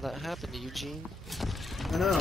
how that happened, to Eugene. I know.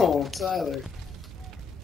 Oh, Tyler.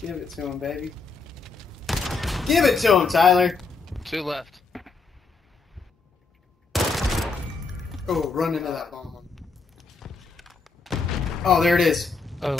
Give it to him, baby. Give it to him, Tyler. Two left. Oh, run into that bomb. Oh, there it is. Oh,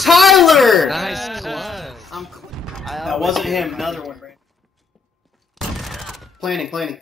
Tyler! nice clutch. I'm cl- I that wasn't him. Another one, Brandon. Planning, planning.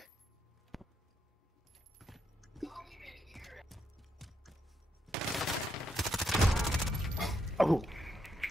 Oh.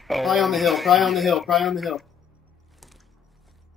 Probably on the hill. Probably on the hill. Probably on the hill.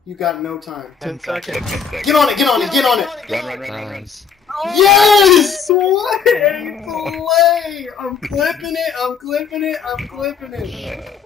You got no time. Ten seconds. Get on it. Get on it. Get on it. Run, run, run, run, run. Nice. Yes! What a play! I'm clipping it. I'm clipping it. I'm clipping it.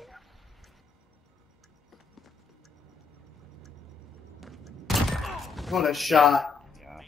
What a shot. Yeah.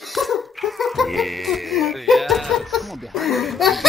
Yeah. Yeah. Come on behind me. That's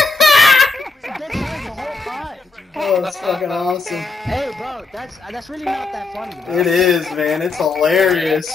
right the whole time. oh, that's fucking awesome. Hey, bro, that's that's really not that funny. Bro. It is, man. It's hilarious.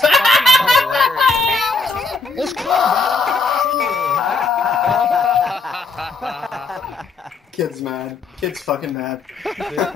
It's cool, bro. Kid's mad. Kid's fucking mad.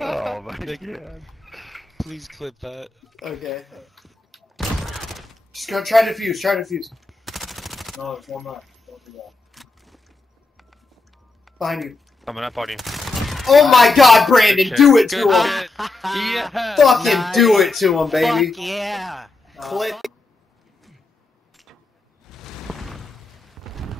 Oh my god. Please clip that. Okay. Just go try to defuse. Try to defuse. No, there's one left. Don't do that. Behind you. Coming up on you. Oh my god, Brandon, Good do it shit. to Good him. Yeah. Fucking Nice. do it to him, baby. Fuck yeah. Uh, Clip.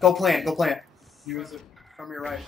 Go plant, go plant. You was from your right.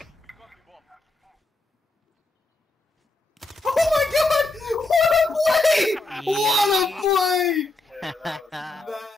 Oh my god! What a play! What a play!